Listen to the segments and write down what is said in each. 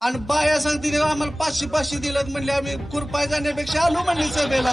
आणि बाया सांगते आम्हाला पाचशे पाचशे दिलं म्हणले आम्ही कुरपाय जाण्यापेक्षा आलो म्हणले सभेला.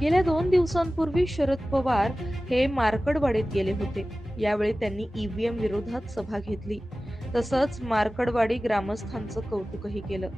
गेल्या दोन दिवसांपूर्वी शरद पवार हे मार्कडवाडीत गेले होते. यावेळी त्यांनी ईव्हीएम विरोधात सभा घेतली. तसंच मार्कडवाडी ग्रामस्थांचं कौतुकही केलं.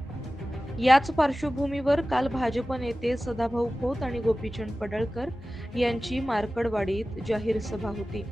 याच पार्श्वभूमीवर काल भाजप नेते सदाभाऊ खोत आणि गोपीचंद पडळकर यांची मार्कडवाडीत जाहीर सभा होती.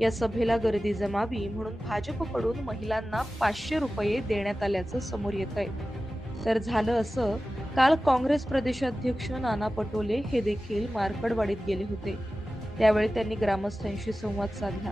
या सभेला गर्दी जमावी म्हणून भाजपकडून महिलांना पाचशे रुपये देण्यात आल्याचं समोर येत आहे. तर झालं असं काल काँग्रेस प्रदेशाध्यक्ष नाना पटोले हे देखील मार्कडवाडीत गेले होते. त्यावेळी त्यांनी ग्रामस्थांशी संवाद साधला.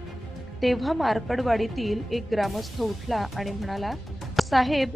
तेव्हा मार्कडवाडीतील एक ग्रामस्थ उठला आणि म्हणाला साहेब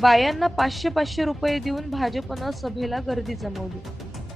बायांना पाचशे पाचशे रुपये देऊन भाजपनं सभेला गर्दी जमवली.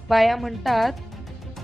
बाया म्हणतात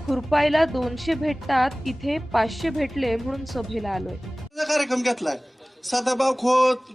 खुरपायला दोनशे भेटतात इथे पाचशे भेटले म्हणून सभेला आलोय. कार्यक्रम घेतलाय? सदाभाऊ खोत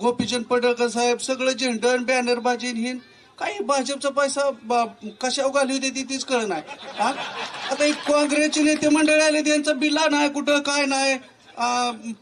गोपीचंद पडळकर साहेब सगळं झेंडण बॅनर बाजी हिन. काही भाजपचा पैसा कशा कशावर घाली होती ती तीच कळ नाही. हा? आता एक काँग्रेसचे नेते मंडळी आले त्यांचा बिल्ला नाही कुठं काय नाही.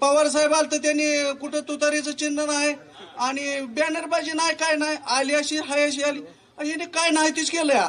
पवार साहेब आलं तर त्यांनी कुठं तुतारीचं चिन्ह नाही. आणि बॅनरबाजी नाही काय नाही. आली अशी हाय अशी आली. हिने काय नाही तीच केलं या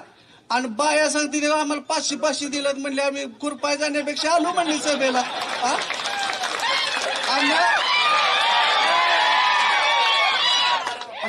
आणि बाया सांगते आम्हाला पाचशे पाचशे दिलं म्हणले आम्ही खुरपाय जाण्यापेक्षा आलो म्हणले सभेला. आणि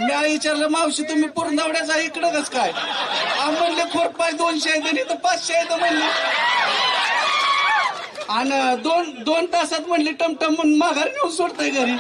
मी आई विचारलं मावशी तुम्ही पूर्णवड्याचा इकडं कस काय म्हणले खुरपाय दोनशे आहेत आणि तर पाचशे आहेत म्हणले. आणि दोन दोन तासात म्हणले टमटम म्हणून माघारी नेऊन सोडताय घरी.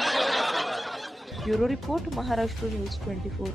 Bureau report Maharashtra news twenty four.